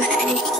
night.